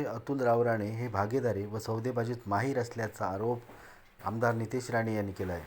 उठावाचे अतुल रावराणे हे भागीदारी व सौदेबाजीत माहीर असल्याचा आरोप आमदार नितेश राणे यांनी केला आहे.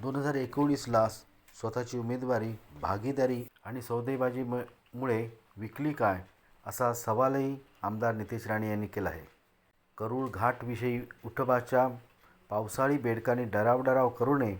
दोन हजार एकोणीसला स्वतःची उमेदवारी भागीदारी आणि सौदेबाजी म मुळे विकली काय असा सवालही आमदार नितेश राणे यांनी केला आहे. करूळ घाटविषयी उठबाच्या पावसाळी बेडकांनी डरावडराव करू नये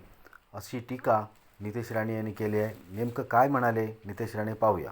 अशी टीका नितेश राणे यांनी केली आहे. नेमकं काय म्हणाले? नितेश राणे पाहूया.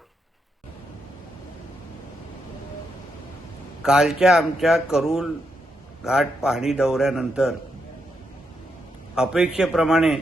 कालच्या आमच्या करूल घाट पाहणी दौऱ्यानंतर अपेक्षेप्रमाणे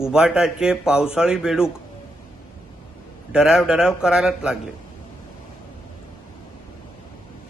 उभाटाचे पावसाळी बेडूक डराव डराव करायलाच लागले.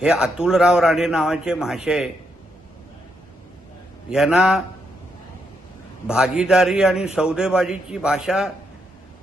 हे अतुलराव राणे नावाचे महाशय यांना भागीदारी आणि सौदेबाजीची भाषा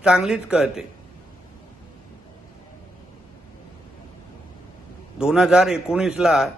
चांगलीच कळते. दोन हजार एकोणीसला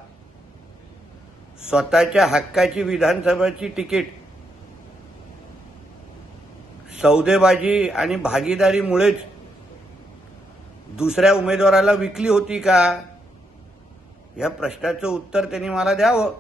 स्वतःच्या हक्काची विधानसभेची तिकीट. सौदेबाजी आणि भागीदारीमुळेच दुसऱ्या उमेदवाराला विकली होती का? या प्रश्नाचं उत्तर त्यांनी मला द्यावं.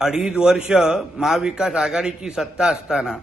अडीच वर्ष महाविकास आघाडीची सत्ता असताना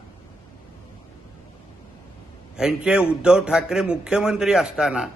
ह्यांचे उद्धव ठाकरे मुख्यमंत्री असताना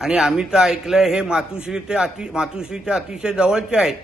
आणि आम्ही तर ऐकलंय हे मातुश्री ते अति मातुश्रीच्या अतिशय जवळचे आहेत.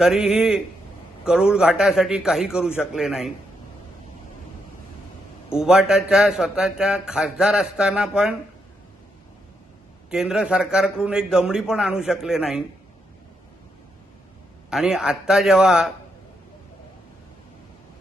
तरीही करूळ घाटासाठी काही करू शकले नाही. उबाटाच्या स्वतःच्या खासदार असताना पण केंद्र सरकारकडून एक दमडी पण आणू शकले नाही. आणि आत्ता जेव्हा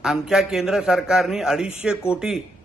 आमच्या केंद्र सरकारने अडीचशे कोटी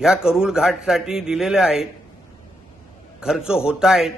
या करूळ घाटसाठी दिलेले आहेत. खर्च होत आहेत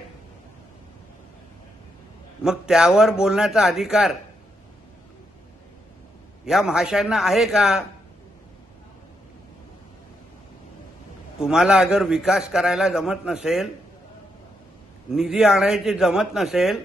मग त्यावर बोलण्याचा अधिकार या महाशयांना आहे का? तुम्हाला अगर विकास करायला जमत नसेल निधी आणायचे जमत नसेल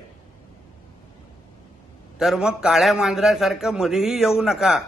तर मग काळ्या मांजरासारखं मध्येही येऊ नका.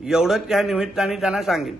एवढंच त्या निमित्ताने त्यांना सांगेन.